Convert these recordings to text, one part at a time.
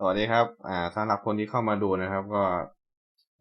สวัสดีครับ อ่าสำหรับคนที่เข้ามาดูนะครับ ก็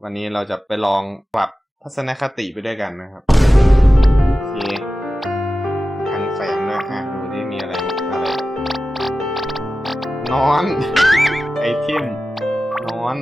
วันนี้เราจะไปลองปรับทัศนคติไปด้วยกันนะครับโอเคทางแฝงด้วยฮะดูที่มีอะไรอะไรนอน ไอเทมนอน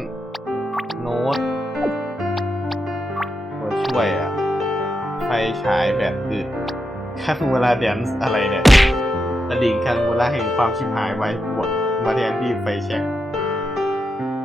โน้ตตัวช่วยอะไฟฉายแบบอึดคันเวลาแดนซ์อะไรเนี่ยตะดิ่งคันเวลาแห่งความชิบหายไว้บทมาแทนที่ไฟแช็ก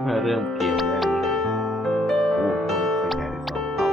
เมื่อเริ่มเกมแล้วนี่โอ้โหไฟฉายได้สองเท่า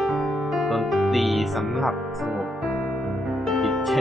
ดนตรีสำหรับสงบจิตใจ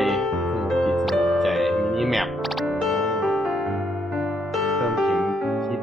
สงบจิตสงบใจมินิแมปเพิ่มเข็มคิด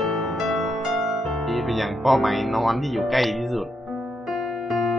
ที่ไปยังเป้าหมายนอนที่อยู่ใกล้ที่สุด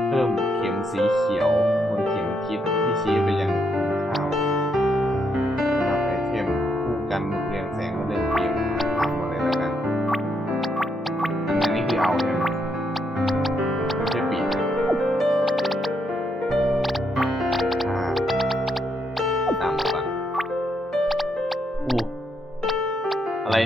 เพิ่มเข็มสีเขียวบนเข็มทิศที่ชี้ไปยัง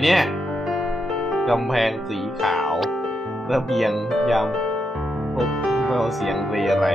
เนี่ยกำแพงสีขาวระเบียงยามพบแววเสียงเรไร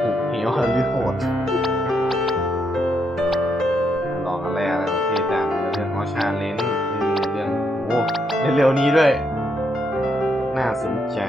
ผูกเหวหรือโหดลองอะไรอะไรประเภทดังเรื่องออชาเลนไม่มีเรื่องโอ้เร็วๆนี้ด้วย น่าสนใจ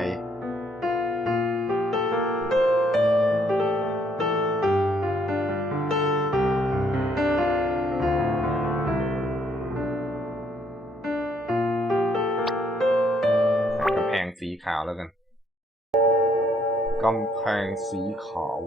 พงสีขาว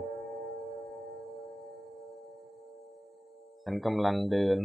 ฉันกำลังเดิน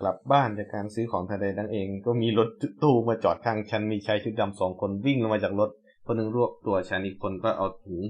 กลับบ้านจากการซื้อของทันใดนั่นเอง ก็มีรถตู้มาจอดข้างฉันมีชายชุดดำสองคนวิ่งลงมาจากรถ คนหนึ่งรวบตัวฉันอีกคนก็เอาถุง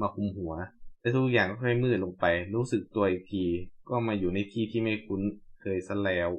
มาคุมหัว แต่ทุกอย่างก็ค่อยมืดลงไป รู้สึกตัวอีกที ก็มาอยู่ในที่ที่ไม่คุ้นเคยซะแล้ว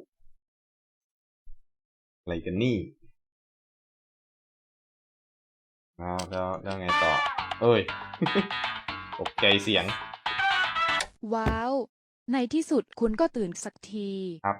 อะไรกันนี่แล้วแล้วแล้วไงต่อ เอ้ย ตกใจเสียง ว้าว ในที่สุดคุณก็ตื่นสักทีครับ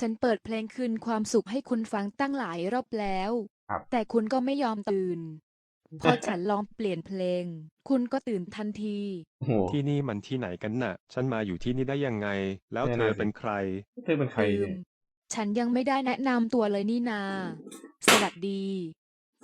ฉันเปิดเพลงคืนความสุขให้คุณฟังตั้งหลายรอบแล้ว ครับ แต่คุณก็ไม่ยอมตื่น พอฉันลองเปลี่ยนเพลง คุณก็ตื่นทันที โอ้โห ที่นี่มันที่ไหนกันน่ะ ฉันมาอยู่ที่นี่ได้ยังไง แล้วแน่เธนอนอสิเป็นใคร เธอเป็นใครลืเนี่มยฉันยังไม่ได้แนะนำตัวเลยนี่นา สวัสดี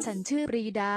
ฉันชื่อปรีดา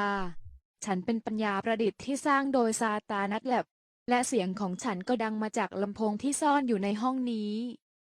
ฉันเป็นปัญญาประดิษฐ์ที่สร้างโดยซาตานัทแลบ และเสียงของฉันก็ดังมาจากลำโพงที่ซ่อนอยู่ในห้องนี้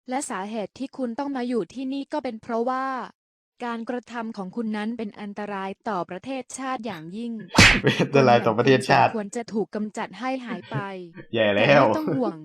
และสาเหตุที่คุณต้องมาอยู่ที่นี่ก็เป็นเพราะว่า การกระทำของคุณนั้นเป็นอันตรายต่อประเทศชาติอย่างยิ่ง เป็นอันตรายต่อประเทศชาติ ควรจะถูกกำจัดให้หายไปแย่แต่แล้ว ไม่ต้องห่วง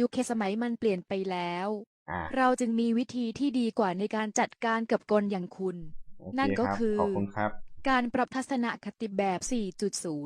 ยุคสมัยมันเปลี่ยนไปแล้วอ่าเราจึงมีวิธีที่ดีกว่าในการจัดการกับกลอย่างคุณโอเคนั่นก็รับคือขอบคุณครับ การปรับทัศนคติแบบ 4.0 สี่หยุดศู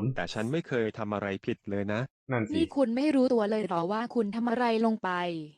นย์แต่ฉันไม่เคยทำอะไรผิดเลยนะ นั่นสินี่คุณไม่รู้ตัวเลยเหรอว่าคุณทำอะไรลงไป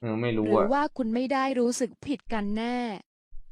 เออไม่หรู้รืออะ ว่าคุณไม่ได้รู้สึกผิดกันแน่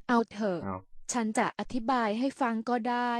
เอาเถอะ เอา ฉันจะอธิบายให้ฟังก็ได้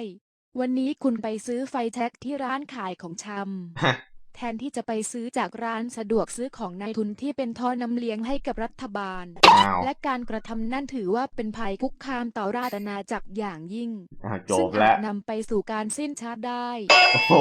วันนี้คุณไปซื้อไฟแท็กที่ร้านขายของชำ ฮะ แทนที่จะไปซื้อจากร้านสะดวกซื้อของนายทุนที่เป็นท่อนำเลี้ยงให้กับรัฐบาล อ้าว และการกระทำนั่นถือว่าเป็นภัยคุกคามต่อราชอาณาจักรอย่างยิ่งอ้าวจซึ่บงแล้อาวจนำไปสู่การสิ้นชาติได้ โอ้โห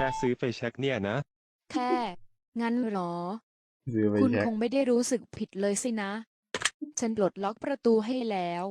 แค่ซื้อไปเช็คเนี่ยนะ แค่ งั้นเหรอ ซื้อไปคุณเช็คคงไม่ได้รู้สึกผิดเลยสินะ ฉันปลดล็อกประตูให้แล้ว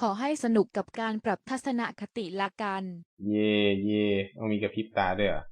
ขอให้สนุกกับการปรับทัศนคติละกัน เย่เย่ต้องมีกระพริบตาด้วยเหรอ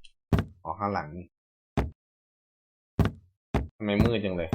อ๋อข้างหลังนี่ ทำไมมืดจังเลย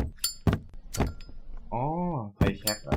อ๋อไฟแช็กเหรอ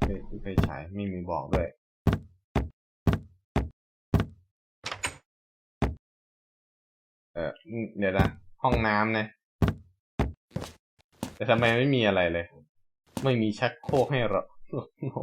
ไฟไฟฉายไม่มีบอกด้วยเอออืมเดี๋ยวนะ ห้องน้ำนะ แต่ทำไมไม่มีอะไรเลย ไม่มีชักโครกให้เราโอ้โห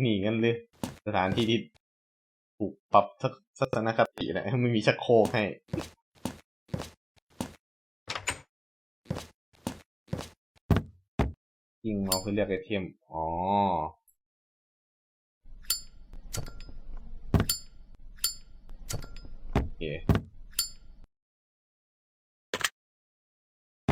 หนีกันเลย สถานที่ที่ ถูกปรับทัศนคตินะไม่มีชักโครกให้ยิงเมาส์คือเรียกไอเทม อ๋อ โอเค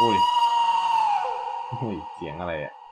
อุ้ยอุ้ย เสียงอะไรอะ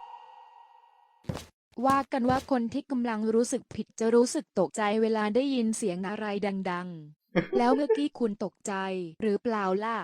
ว่ากันว่าคนที่กำลังรู้สึกผิดจะรู้สึกตกใจเวลาได้ยินเสียงอะไรดัง ๆ แล้วเมื่อกี้คุณตกใจหรือเปล่าล่ะ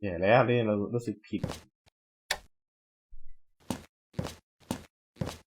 แย่แล้วนี่เรารู้สึกผิด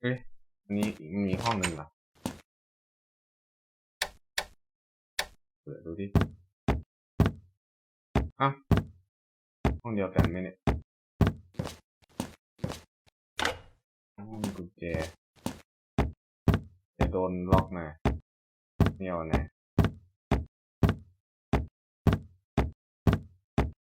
เอ๊ะอันนี้มีห้องหนึ่งเหรอเปิดดูดิอ้าวห้องเดียวกันไหมเนี่ย ห้องมีกุญแจจะโดนล็อกมาไม่เอานะ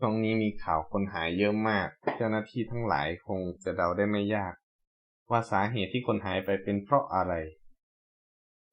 ตรงนี้มีข่าวคนหายเยอะมาก เจ้าหน้าที่ทั้งหลายคงจะเดาได้ไม่ยาก ว่าสาเหตุที่คนหายไปเป็นเพราะอะไร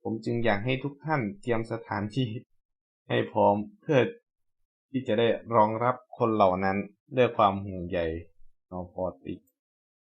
ผมจึงอยากให้ทุกท่านเตรียมสถานที่ให้พร้อมเพื่อ ที่จะได้รองรับคนเหล่านั้นด้วยความห่วงใยนอพอติ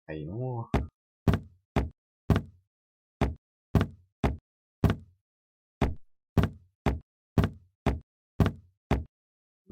ไอ้โน่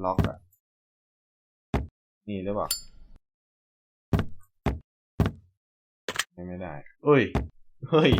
ล็อกอะนี่หรือเปล่าไม่ไม่ได้ เอ้ย เฮ้ย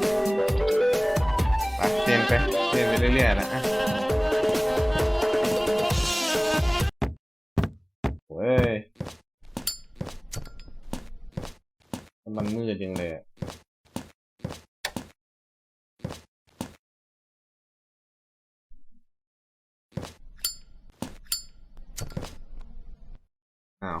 อ้าว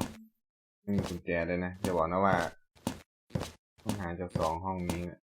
ไม่มีกุญแจเลยนะอย่าบอกนะว่าต้องหาจากสองห้องนี้นะ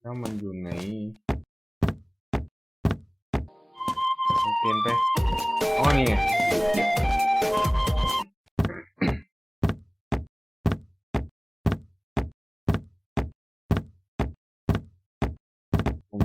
แล้วมันอยู่ไหนเปลี่ยนไปอ๋อนี่ไง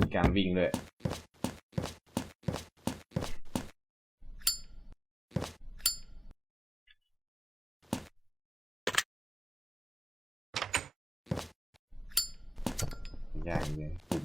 มีการวิ่งด้วย ยากเลยปุ่ม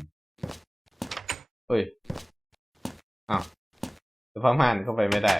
เฮ้ย อ้าวแต่พม่านเข้าไปไม่ได้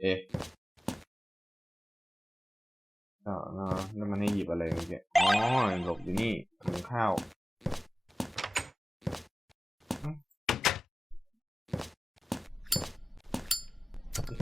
เอ๊ะเนาะเนาะแล้วมันให้หยิบอะไรเมื่อกี้อ๋อหลบอยู่นี่ถุงข้าว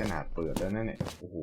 ขนาดเปิดแล้วนะเนี่ย โอ้โห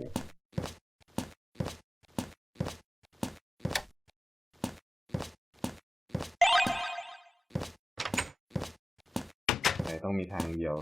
ต่ต้องมีทางเดียว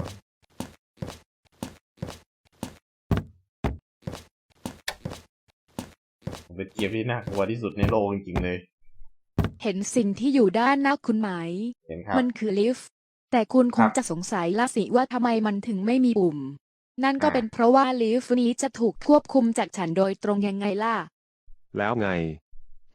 ผมเป็นเกียร์ที่น่ากลัวที่สุดในโลกจริงๆเลย เห็นสิ่งที่อยู่ด้านหน้าคุณไหม เห็นครับ มันคือลิฟต์ แต่คุณคครังบจะสงสัยละสิว่าทำไมมันถึงไม่มีปุ่ม นั่นก็อ่า เป็นเพราะว่าลิฟต์นี้จะถูกควบคุมจากฉันโดยตรงยังไงล่ะ แล้วไง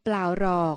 เปล่าหรอก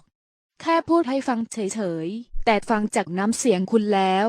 แค่พูดให้ฟังเฉยๆ แต่ฟังจากน้ำเสียงคุณแล้ว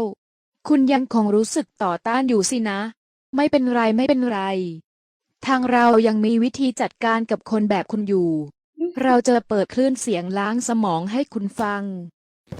คุณยังคงรู้สึกต่อต้านอยู่สินะ ไม่เป็นไรไม่เป็นไร ทางเรายังมีวิธีจัดการกับคนแบบคุณอยู่ เราจะเปิดคลื่นเสียงล้างสมองให้คุณฟัง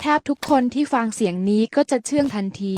แทบทุกคนที่ฟังเสียงนี้ก็จะเชื่องทันที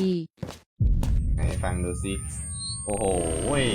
ไหนฟังดูสิ โอ้โหเว้ย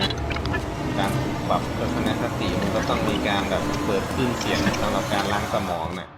นะการปรับทัศนคติมันก็ต้องมีการแบบเปิดคลื่นเสียงสำหรับการล้างสมองนะ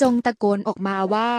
จงตะโกนออกมาว่า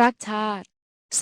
รักชาติ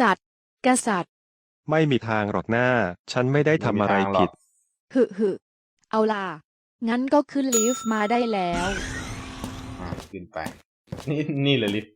สัตว์ กษัตริย์ ไม่มีทางหรอกหน้า ฉันไม่ได้ทำอะไรม่มีทางหกผิด หึหึเอาล่ะ งั้นก็ขึ้นลิฟต์มาได้แล้ว อ่าขึ้นไป นี่นี่เลยลิฟต์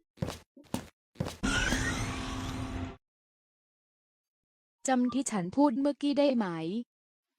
จำที่ฉันพูดเมื่อกี้ได้ไหม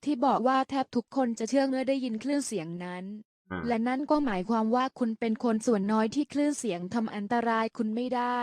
ที่บอกว่าแทบทุกคนจะเชื่อเมื่อได้ยินคลื่นเสียงนั้น อ่าและนั่นก็หมายความว่าคุณเป็นคนส่วนน้อยที่คลื่นเสียงทำอันตรายคุณไม่ได้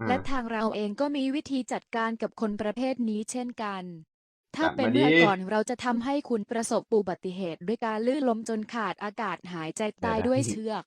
อ่าและทางเราเองก็มีวิธีจัดการกับคนประเภทนี้เช่นกัน ถ้าจัดมาเป็นเมื่อดิก่อนเราจะทำให้คุณประสบอุบัติเหตุ ด้วยการลื่นล้มจนขาดอากาศหายใจตายเดี๋ยวนะด้วยเชือก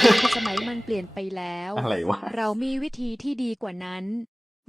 แต่สมัยมันเปลี่ยนไปแล้ว อะไรวะ เรามีวิธีที่ดีกว่านั้น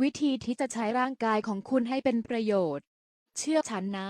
วิธีที่จะใช้ร่างกายของคุณให้เป็นประโยชน์ เชื่อฉันนะ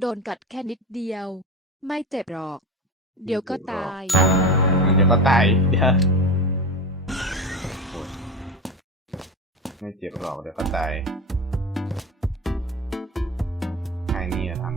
โดนกัดแค่นิดเดียว ไม่เจ็บหรอก เดี๋ยวก็ตายมันจะก็ตายเดี๋ยวไม่เจ็บหรอกเดี๋ยวก็ตายใครนี่จะทำ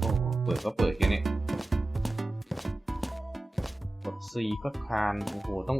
โอ้เปิดก็เปิดแค่นี้กด C ก็คลาน โอ้โห ต้อง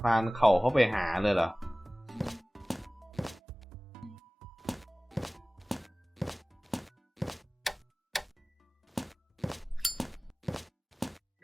คลานเข่าเข้าไปหาเลยเหรอ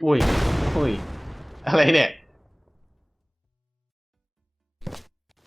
อุ้ยอุ้ย อะไรเนี่ย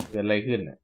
เกิดอะไรขึ้นเนี่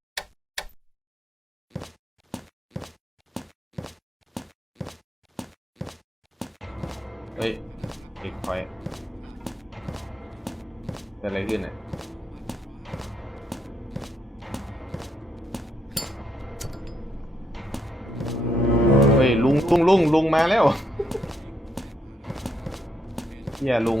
ฮียลุง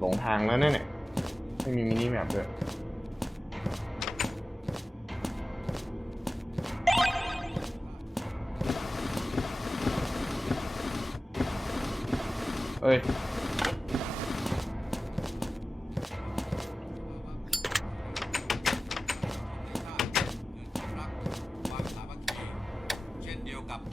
หลงทางแล้วเนี่ย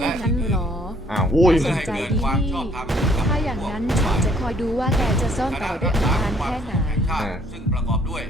ตรงนั้นเหรอ อ้าวอุ้ยเพื่อให้เกิดความชอบธรรมกับถ้าอย่างนั้นฉันจะคอยดูว่าแกจะซ่อนคต่ณะอได้รักอีกษากนานความแค่สไหนงบแห่งชาติซึ่งประกอบด้วย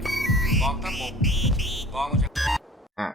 กองทัพบกกองบัญชาการอะ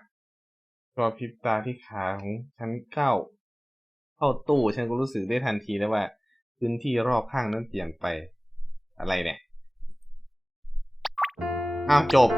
พอพริบตาที่ขาของฉันเข้าเข้าตู้ฉันก็รู้สึกได้ทันทีแล้วว่า พื้นที่รอบข้างนั้นเปลี่ยนไป อะไรเนี่ย อ้าวจบ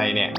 อะไรเนี่ย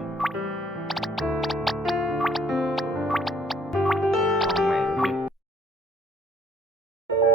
เอาใหม่ดิ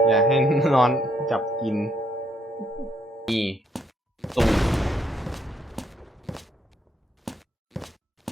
อย่าให้นอนจับกินมีตู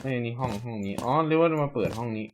เฮ้ยนี่ห้องห้องนี้ อ๋อหรือว่าจะมาเปิดห้องนี้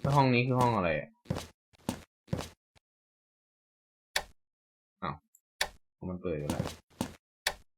แล้วห้องนี้คือห้องอะไรอะอ้าวมันเปิดอยู่แล้ว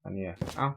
อันนี้อะเอ้า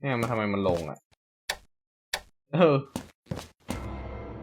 เนี่ยมันทำไมมันลงอะ เออ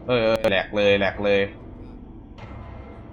เออแหลกเลยแหลกเลย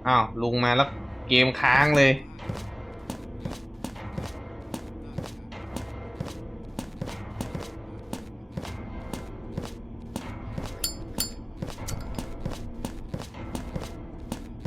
อ้าวลุงมาแล้วเกมค้างเลย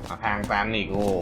เอาทางตันอีกโอ้โห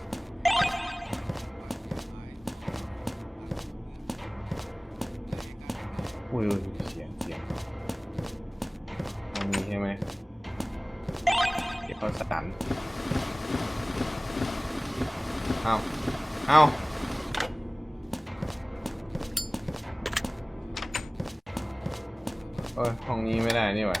เอ้ยห้องนี้ไม่ได้นี่หว่า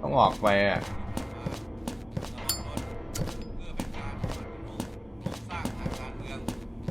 ต้องออกไปอะตลอดจนเพื่อเป็นการปฏิรูปโครงสร้างทางการเมือง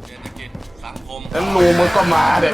เศรษฐกิจสังคมแล้วลุงมันก็มาเด็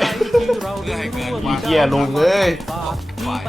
เพื่อให้เกิดความเหี้ยลุงเอ้ยฝ่าย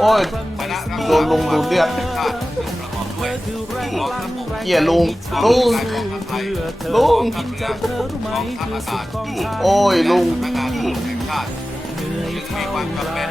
โอ้ยคณะรักษาโดนลุงดูดเลือดแห่งชาติซึ่งประกอบ ด้วยกองทัพบกเหี้ยลุงลุงกองทัพไทยลุงกองทัพเรือกองทัพอากาศโอ้ยลุงสำนักงานตำรวจแห่งชาติจึงมีความจำเป็น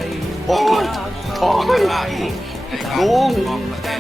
โอ้ยโอ้ยในการลุงปกครองประเทศ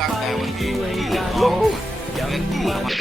ตั้งแต่วันที่22เดือนตุลาคม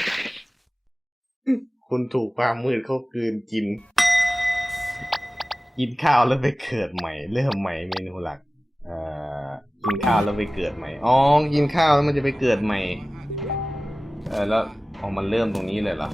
คุณถูกความมืดเขากลืนกิน กินข้าวแล้วไปเกิดใหม่ เริ่มใหม่เมนูหลักเอ่อ กินข้าวแล้วไปเกิดใหม่ อ๋อ กินข้าวแล้วมันจะไปเกิดใหม่ เออแล้วออกมันเริ่มตรงนี้เลยเหรอ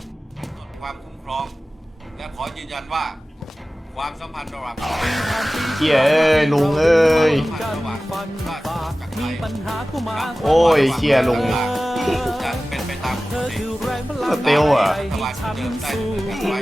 ความคุ้มครอง และขอยืนยันว่า ความสัมพันธ์ระหว่างประเทศเชี่ยเอ้ยลุงเอ้ยความสัมพันธ์ระหว่างราชอาณาจักรไทยโอ้ยเชี่ยลุง จะเป็นไปตามปกติ สเตลอะรัฐบาลเดิมได้ดำเนินการไว้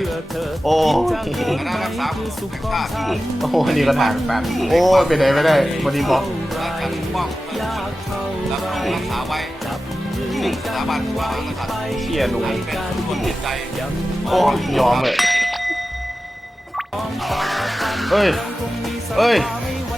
โอ้ยคณะรักษาความสงบแห่งชาติโอ้ยนี่ก็ทางตันโอ้ยไปไหนไม่ได้บอดี้บล็อก และจะปกป้องประชาชนดำรงรักษาไว้ซึ่งสถาบันพระมหากษัตริย์เชี่ยลุงนั้นเป็นส่วนจิตใจ โอ้ยยอมเลย เฮ้ยเฮ้ย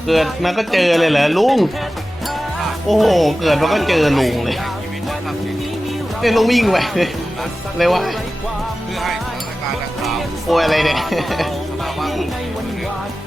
เกิดมาก็เจอเลยเหรอลุง โอ้โห เกิดมาก็เจอลุงเลยชีวิตและทรัพย์สินเนี่ยลุงวิ่งไปเลยวะเพื่อให้สถานการณ์ดังกล่าวโอ้ยอะไรเนี่ย สภาวะเรื่อง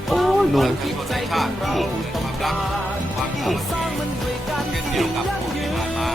โอ้ยลุงประชาชนในชาติเกิดความรักความสามัคคีเช่นเดียวกับพวกที่ผ่านมา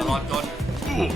ตลอดจน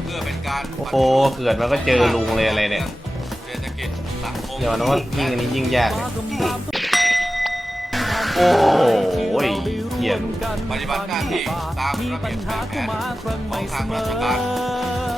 เพื่อเป็นการโอ้โห เกิดมาก็เจอลุงเลยอะไรเนี่ย เดี๋ยวนะว่ายิ่งอันนี้ยิ่งยากเลยโอ้โหเหี้ยลุงปฏิบัติหน้าที่ตามระเบียบแบบแผนของทางราชการ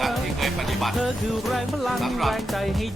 ดังที่เคยปฏิบัติสำหรับ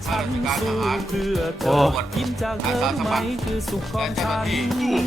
ข้าราชการทหารโอ้ตำรวจอาสาสมัครและเจ้าหน้าที่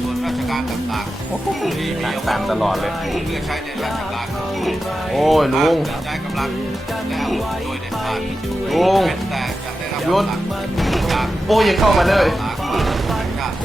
ส่วนราชการต่างๆที่มีทางอาวุตามธตลอดเลยเพื่อใช้ในราชการโอ้ยลุงการใช้กำลังและอาวุธโดยเด็ดขาดลุงเว้นแต่จะได้รับหยุดคำสั่งจาก โอ้ยังเข้ามาเลยสาขาแห่งชาติ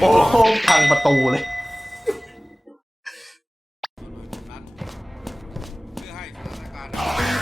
โอ้พังประตูเลย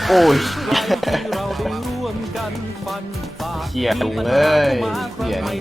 โอ้ยเราได้ร่วมกันฟันฝ่าเชี่ยลุงเลยเขี่ยนี่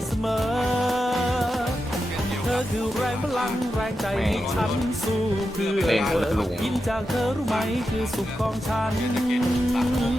คือแรงพลังแรงใจให้ฉันสู้เพื่อเล่นคนละลุงกินจากเธอรู้ไหมคือสุขของฉันเศรษฐกิจสังคม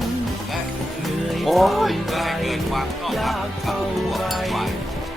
และเหนื่อยโอ้ยเพื่อให้เกิดความชอบธรรมกับทุกฝ่าย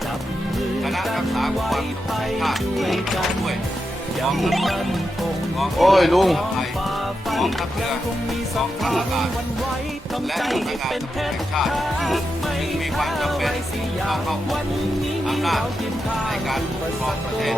จับมือคณะรักษาความสงบแห่งชาติด้วยกองทัพยังเรือมั่นคงกองทัพโอ้ยลุงไทยกองทัพเรือกองทัพอากาศวันไว้ทำและใจสำนัให้กงานเป็นตำรเพวจชแห่รงชาติไม่จึงมีความจำเป็นต้องเข้าควบคุมอำนาจในการปกครองประเทศโอ้ย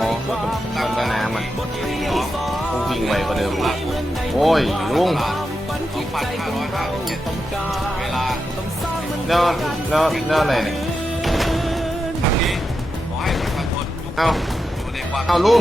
ตั้งต้แต่นน้ำมันที่สองต้องวิ่งไวกว่าเดิมโอ้ยลุง2557เวลาแล้วแล้วแล้วอะไรเนี่ยทั้งนี้ขอให้ประชาชนทุกคเอ้านอยู่ในความเอาลุง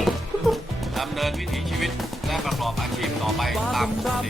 ดำเนินวิถีชีวิต และประกอบอาชีพต่อไปตามปกติ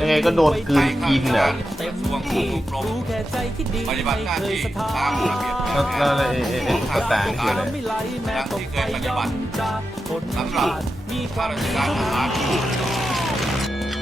ยังไงก็โดนกลืนกินเหรอกระทรวงอบรมรู้แค่ใจที่ดีปฏิบัติหน้าที่ตามระเบียบแล้วแล้วอะไรไอ้ไอ้ไอ้ตุ๊กตานี่คืออะไรไม่ไหลแม้ดังตกที่เคไปยปฏิบัติจะทนสำหรับมีคข้าวามราชการทหาร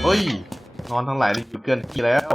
เฮ้ยนอนทั้งหลายนี่เกินที่แล้ว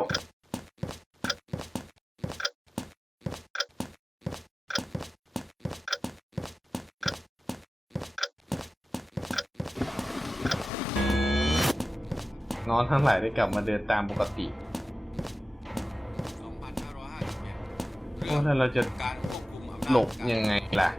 นอนทั้งหลายได้กลับมาเดินตามปกติ2551โอ้ถ้าเราจะการควบคุมอำนาจหลบยังไงล่ะ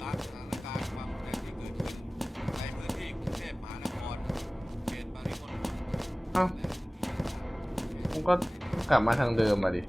ตามสถานการณ์ความรุนแรงที่เกิดขึ้นในพื้นที่กรุงเทพมหานครเขตปริมณฑลเอ้ามันก็กลับมาทางเดิมมาดิ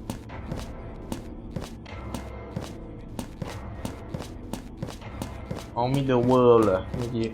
อ๋อมีเดอะเวิลด์เหรอเมื่อกี้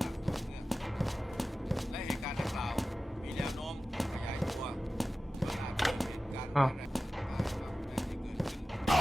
อ้าว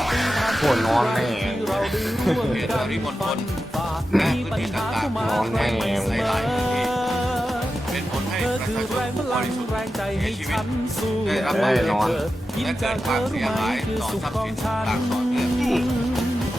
แรงความรุนแน่เกิดขึ้นโคตรนอนแน่เขตปริมณฑลและพื้นที่ต่างๆนอนแน่ในหลายพื้นที่เป็นผลให้เธอประคือชาชนงพผู้บลังริสุทธิ์แรงใจให้ฉันสู้ได้รับได้นอนและเกิดความเสียหายต่อทรัพย์สินต่างต่อเนื่อง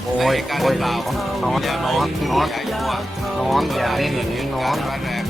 โอ้ยโอ้ยงกล่าวนอนมีแนวนนโน้อมนนอนขยายตัวนอนอย่าเล่นอย่างนี้นอนการร้ายแรง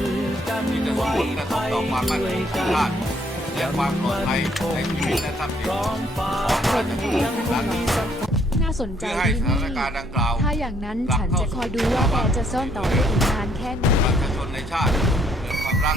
ที่จะส่งผลกระทบต่อความมั่นคงของชาติ และความปลอดภัยในชีวิตและทรัพย์สินของประชาชนนั้นน่าสนใจเพื่อให้ที่สถานนี่การณ์ดังกล่าวถ้าอย่างนั้นฉันจะคอยดูว่าแกจะซ่อนต่อได้อีกนานแค่ไหน ประชาชนในชาติเกิดความรัก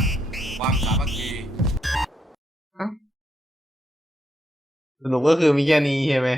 ความสามัคคีสรุปก็คือมีแค่นี้ใช่ไหม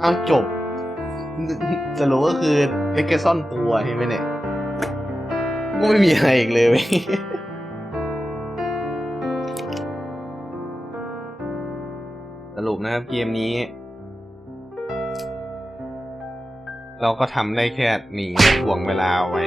เอาจบ สรุปก็คือเอ็กเกซ่อนตัวใช่ไหมเนี่ย ก็ไม่มีอะไรอีกเลยเว้ยสรุปนะครับเกมนี้ เราก็ทำได้แค่หนีห่วงเวลาเอาไว้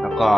แล้วก็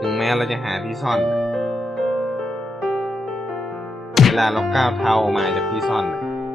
ถึงแม้เราจะหาที่ซ่อน เวลาเราก้าวเท้าออกมาจากที่ซ่อน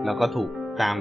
เราก็ถูกตาม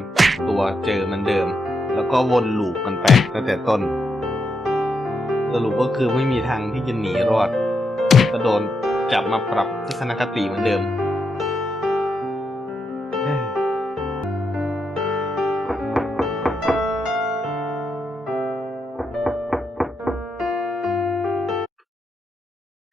ตัวเจอเหมันเดิม แล้วก็วนลูปกันไปตั้งแต่ต้น สรุปก็คือไม่มีทางที่จะหนีรอดก็โดนจับมาปรับทัศนคติเหมือนเดิมเอ้ย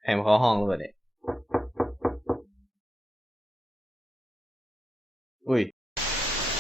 ใครมเขาห้องเล่าเนี่ย